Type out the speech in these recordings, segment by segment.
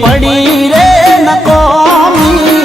પડી રે નકોમી.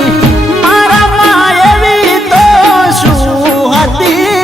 મારામાં એવી તો શું હતી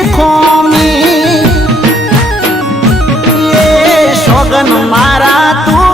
એ સોગન મારા તું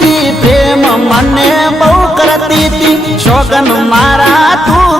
તી, પ્રેમ મને બહુ કરતી તી. સોગન મારા તું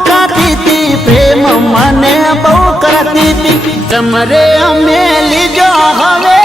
તી, પ્રેમ મને બહુ કરતી તમરે અમે લીજો હવે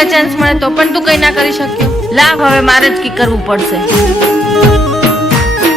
આટલા ચાન્સ મળે તો પણ તું કઈ ના કરી શક્યો. લાવ, હવે મારે જ કી કરવું પડશે.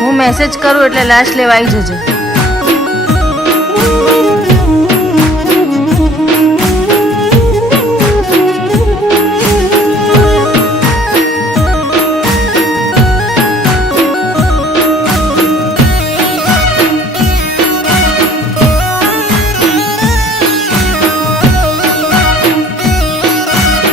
હું મેસેજ કરું એટલે લાશ લેવા આવી જજે.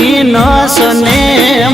દુખતી નસને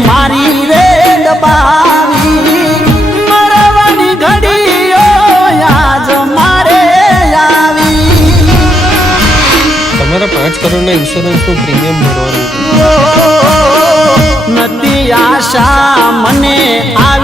મારી રે દબાવી. મરવાની ઘડીઓ આજ મારે આવી. તમારા પાંચ કરોડના ઇન્સ્યોરન્સનું પ્રીમિયમ ભરવાનું. નથી આશા મને આવી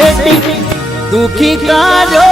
શેટી દુખી કાઢો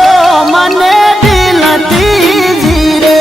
મને દિલથી જીરે.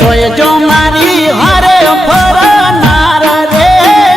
જોય જો મારી હારે ફરનાર રે,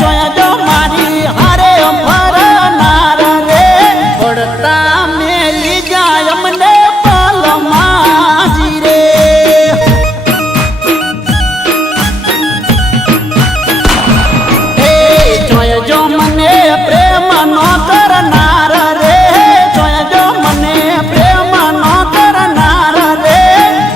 જોય જો મારી હારે ફરનાર રે. પડતા મેલી જાય અમને